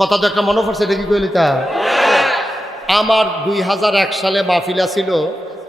কথা তো একটা মনে পড়ছে, এটা কি কইলি তা আমার দুই হাজার এক সালে মাহফিলা ছিল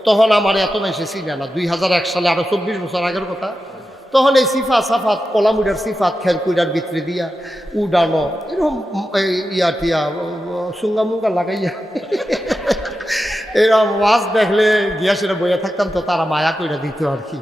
তখন আমার এত মেসে ছিল না। দুই হাজার এক সালে আরও চব্বিশ বছর আগের কথা। তখন এই সিফা সাফাত, কলামুডার সিফাত খেলকুইডার ভিতরে দিয়া উডানো, এরকম এই ইয়া টিয়া সুঙ্গা মুঙ্গা লাগাইয়া এরকম ওয়াজ দেখলে গিয়া সেটা বইয়া থাকতাম, তো তারা মায়া কইরা দিত আর কি।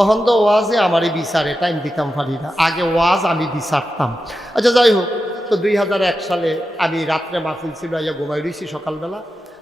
অহন তো ওয়াজে আমারই বিচারে টাইম দিতাম পারি না। আগে ওয়াজ আমি বিচারতাম। আচ্ছা যাই হোক তো দুই হাজার এক সালে আমি রাত্রে মাহফিল ছিল, আইয়া ঘুমাই রয়েছি সকালবেলা।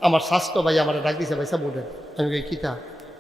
আমার স্বাস্থ্য ভাই আমার ডাক দিছে ভাইসা বোর্ডে আমি কই, কিতা?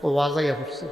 ও ওয়াজ আইয়া পড়ছে।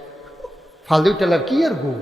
ফালদি উঠলাম কি আর ঘুম?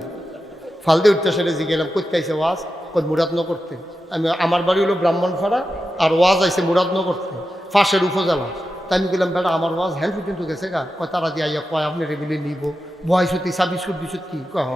ফালদি উঠতে সেটা জিগেলাম করতে আইসে ওয়াজ কই, মুরাদ ন করতে আমি, আমার বাড়ি হলো ব্রাহ্মণ ব্রাহ্মণপাড়া, আর ওয়াজ আইসে মুরাদ ন করতে ফাঁসের উপজেলা। তাই আমি গেলাম বেটা, আমার ওয়াজ হ্যান্ড পর্যন্ত গেছে গা। কয়, তারা দিয়ে আইয়া কয়, আপনি রেগুলি নিব। বয় সত্যি ছাব্বিশ দিছত কি কয়, হ।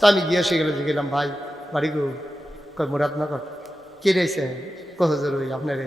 তা আমি গিয়ে সে গেলে গেলাম ভাই, বাড়ি গো কয় মুরাদনগর কে রয়েছে কহজর ওই আপনার?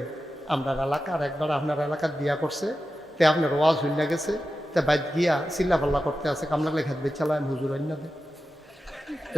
আপনার এলাকার একবার আপনার এলাকার দিয়া করছে, তে আপনার ওয়াজ হইল গেছে, তে বাইক গিয়া চিল্লা পাল্লা করতে আছে, কামলা লেখা দিয়ে চালায় হুজুর অন্য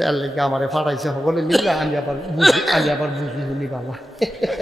এর লেগে আমারে ফাটাইছে সকলে মিললে আমি আবার বুঝি, আমি আবার বুঝি শুনি বাবা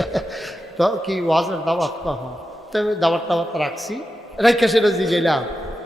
তো কি ওয়াজের দাওয়াত কহ? তো আমি দাওয়াত টাওয়াত রাখছি। রেখে সেটা জিগেলাম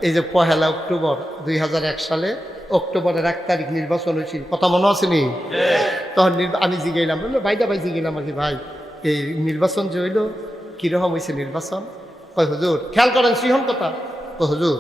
এই যে পহেলা অক্টোবর দুই হাজার এক সালে অক্টোবরের এক তারিখ নির্বাচন হয়েছিল। কথা মনে আছে নি? তখন আমি জিগাইলাম, বলল, ভাইদা ভাই জিগাইলাম আর কি ভাই, এই নির্বাচন যে হইল, কীরকম হয়েছে নির্বাচন? কয়, হুজুর, খেয়াল করেন সিহন কথা। কয়, হুজুর,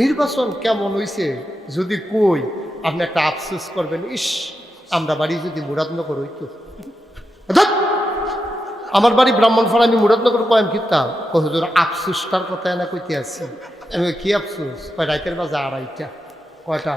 নির্বাচন কেমন হয়েছে যদি কই, আপনি একটা আফসোস করবেন, ইস, আমরা বাড়ি যদি মুরাদনগর হইতো! আমার বাড়ি ব্রাহ্মণফাড়া আমি মুরাদনগর কয়েম কিতাম। কয়, হুজুর, আফসোসটার কথা এনে কইতে আছি আমি কি আফসোস? কয়, রাইতের বাজে আড়াইটা। কয়টা?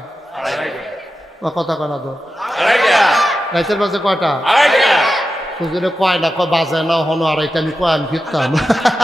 কথা কয় না তো? রাইতের বাজে কয়টা? হুজুরে কয় না কয় বাজে না হনো আড়াইটা আমি কয় আমি ফিরতাম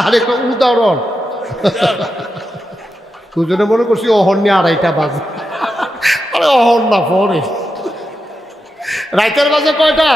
আরে কয় উদাহরণ হুজুরে মনে করছি অহন নিয়ে আড়াইটা বাজে। আরে অহন না পরে রাইতের বাজে কয়টা?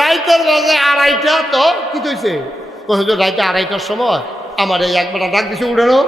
রাইতের বাজে আড়াইটা তো কি হয়েছে হুজুর রাইতে আড়াইটার সময় আমার এই একবার ডাক দিছে উঠানো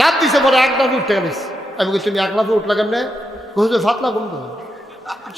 লাভ দিছে পরে এক লাফে উঠতে গেলিস আমি বলছি, তুমি এক লাফে উঠলা কেমনে? হুজুর, ফাতলা ঘুম তো।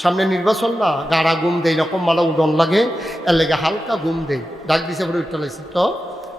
সামনে নির্বাচন না, গাড়া গুম দেই রকম মালা উডন লাগে, এর লেগে হালকা গুম দেই। ডাক দিছে পরে উঠতে লাগছে। তো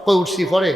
কই উঠছি পরে?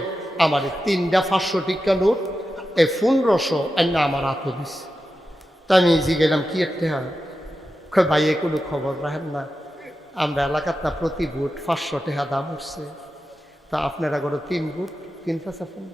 আমার তিনটা পাঁচশো টিকা নোট, এই পনেরোশো আর না আমার হাতও দিছে। তা আমি জিগেলাম কি একটা? হয় ভাই কোনো খবর রাখেন না। আমরা এলাকার না প্রতি বুট পাঁচশো টাকা দাম উঠছে। তা আপনারা করে তিন বুট তিন পাঁচা ফোন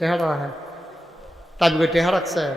টেহারা রাখেন তা আমি কই টেহা রাখছেন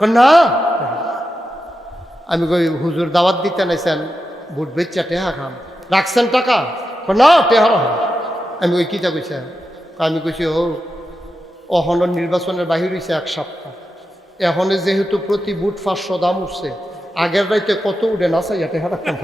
কয় না? আমি কই হুজুর দাওয়াত দিতে নাইছেন, বুট বেচা টেহা খান রাখছেন টাকা? না টেহা রাখেন আমি ওই কিতা কইছেন? আমি কইছি, ও অহনের নির্বাচনের বাহির হয়েছে এক সপ্তাহ। এখন যেহেতু প্রতি বুট পাঁচশো দাম উঠছে, আগের রাইতে কত উঠে না চাই টেহা রাখতাম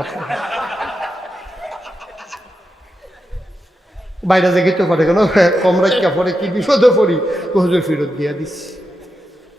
বাইরে যে গেতে পারে কেন কম পরে কি বিপদে পড়ি? হুজুর ফেরত দিয়া দিস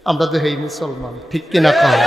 আমরা তো হেই মুসলমান, ঠিক কিনা কম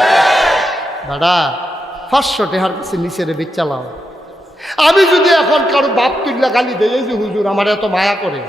দাদা পাঁচশো টেহার কাছে নিচের বেচালাও আমি যদি এখন কারও বাপ তুললা গালি দেয় যে হুজুর আমার এত মায়া করে।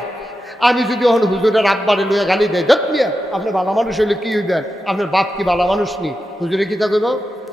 আমি যদি এখন হুজুরের আব্বারে লইয়া গালি দেয় দেখ মিয়া, আপনি বালা মানুষ হইলে কি হইবেন? আপনার বাপ কি বালা মানুষ নি? হুজুরে কি তা কইব?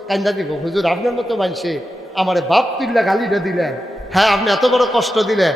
কান্দা দিব, হুজুর আপনার মতো মানুষে আমার বাপ তুললা গালিটা দিলেন। হ্যাঁ আপনি এত বড় কষ্ট দিলে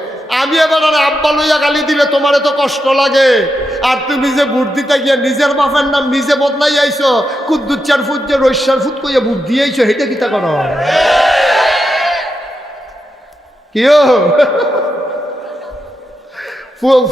আমি এবার আর আব্বা লইয়া গালি দিলে তোমার এত কষ্ট লাগে। আর তুমি যে বুট দিতে গিয়ে নিজের বাপের নাম নিজে বদলাই আইছো কুদ্দুচ্চার ফুট যে রৈশ্যার ফুট কইয়া বুট দিয়ে আইছো হেটা কিতা করো কিও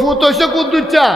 ফুট হইছে কুদ্দুচ্চা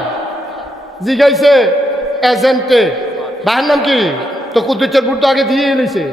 জিগাইছে এজেন্টে। বাহের নাম কি? তো কুদ্দুচ্চার বুট তো আগে দিয়ে এলিছে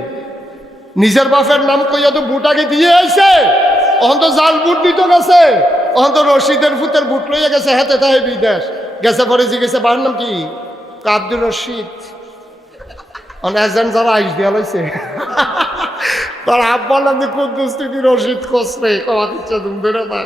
নিজের বাপের নাম কইয়া তো বুট আগে দিয়ে আইছে। অহন তো জাল বুট দিত গেছে। অহন তো রশিদের ফুটের বুট লইয়া গেছে হেতে তাহে বিদেশ। গেছে পরে জিগেছে বার নাম কি? আব্দুর রশিদ। এজেন্ট যারা আইস দিয়া লইছে। তার আব্বার নাম কুদ্দুস তুমি রশিদ কসরে কমা দিচ্ছে দুমদরে না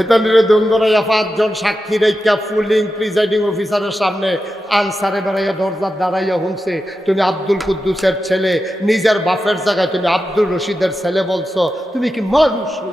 এটা নিরে দুমদরাইয়া পাঁচজন সাক্ষী রেখা ফুলিং প্রিজাইডিং অফিসারের সামনে আনসারে বেড়াইয়া দরজার দাঁড়াইয়া শুনছে তুমি আব্দুল কুদ্দুসের ছেলে, নিজের বাপের জায়গায় তুমি আব্দুল রশিদের ছেলে বলছো, তুমি কি মানুষ না?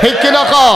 ঠিক কিনা কও?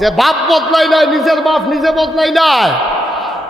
যে বাপ বদলাই নাই, নিজের বাপ নিজে বদলাই নাই।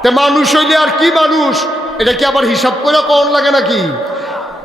তে মানুষ হইলে আর কি মানুষ? এটা কি আবার হিসাব করে কন লাগে নাকি?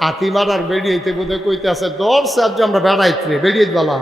হাতি মারার বেরিয়েতে বোধহয় কইতে আছে দর সাহায্য আমরা বেড়াইতে বেরিয়ে বলা।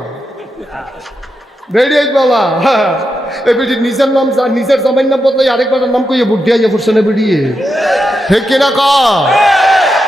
বেরিয়ে বলা। বেটি নিজের নাম নিজের জামাইয়ের নাম বদলাই আরেকবার নাম কইয়ে বুদ্ধি আইয়া পড়ছে না বেরিয়ে ঠিক কিনা ক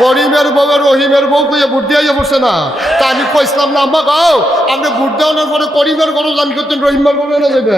করিমের বউ আর রহিমের বউ কইয়া বুদ্ধি আইয়া পড়ছে না। তা আমি কইছিলাম না, আম্মা গাও আপনি বুট দেওয়ানোর পরে করিমের গরু জানি করতেন, রহিমের গরু না যাবে।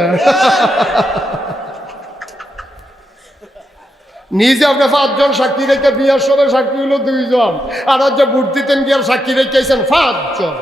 নিজে আপনি পাঁচজন সাক্ষী রেখে বিয়ার সময় সাক্ষী হলো দুইজন, আর যে বুট দিতেন বিয়ার সাক্ষী রেখেছেন পাঁচজন।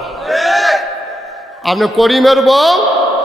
আপনি করিমের বউ,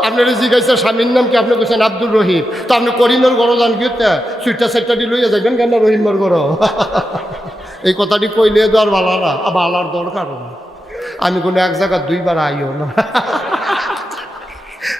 আপনার জিজ্ঞাসা স্বামীর নাম কি? আপনি কেছেন আব্দুল রহিম। তো আপনি করিমের গড় যান কি সুইটা সাইটাটি লইয়া যাবেন কেন রহিমের গড় এই কথাটি কইলে তো আর ভালো না ভালার দরকার আমি কোনো এক জায়গায় দুইবার আইও না।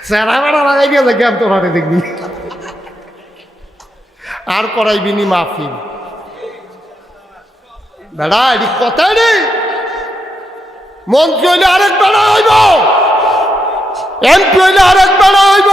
সেরা বেড়া লাগাই দিয়ে যাকে আমি তোমার দেখবি। আর করাইবিনি মাফি। বেড়া, এটি কথাই নেই। মন্ত্রী হইলে আরেক বেড়া হইব। এমপি হইলে আরেক বেড়া হইব।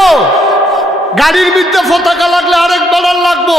গাড়ির মধ্যে পতাকা লাগলে আরেক বেড়ার লাগবো।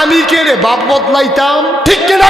আমি কে রে, বাপ বদলাইতাম? ঠিক কিনা?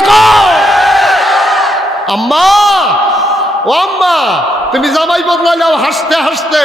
আম্মা, ও আম্মা, তুমি জামাই বদলাইলাও হাসতে হাসতে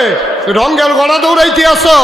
রঙ্গের গড়া দৌড়াইতে আছো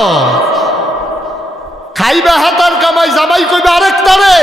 খাইবে হাতার কামাই, জামাই কইবে আরেক তারে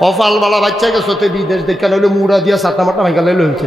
কপালবালা বাচ্চা গেছো, তে বিদেশ দেখে নইলে মুড়া দিয়া সাটা মাটা ভাঙ্গালে লইছে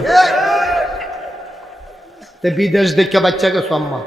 তে বিদেশ দেখে বাচ্চা গেছো, আম্মা।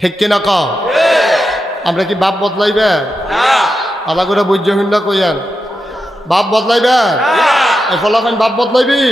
ঠিক কিনা ক আমরা কি বাপ বদলাইবে? আলা করে বুঝ্য হিন্দা কইয়ান। বাপ বদলাইবে? এই ফলাফাইন বাপ বদলাইবি?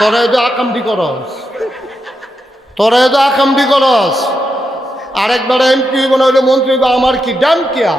তোরা এতো আকামটি করস। তোরা এতো আকামটি করস। আরেকবার এমপি হইলে মন্ত্রী বা আমার কি ডান কিয়া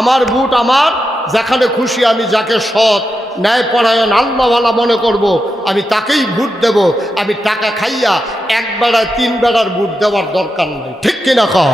আমার বুট আমার যেখানে খুশি আমি যাকে সৎ ন্যায় পরায়ণ আল্লাহওয়ালা মনে করব আমি তাকেই ভোট দেব। আমি টাকা খাইয়া এক বেড়ায় তিন বেড়ার ভোট দেওয়ার দরকার নাই। ঠিক কিনা কহ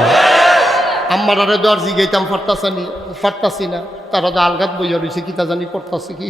আমার আরে দর জিগাইতাম ফারতাসানি ফারতাসি না তারা তো আলগাত বইয়া রয়েছে কি তা জানি পড়তাছে কি?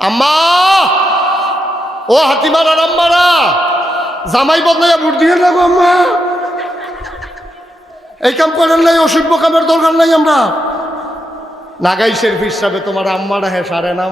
আম্মা! ও হাতিমারার আম্মারা! জামাই বদলাইয়া ভোট দিয়ে নেব আম্মা! এই কাম করেন নাই অসভ্য কামের দরকার নাই আমরা। নাগাইশের হিসাবে তোমার আম্মারা হ্যাঁ সারে না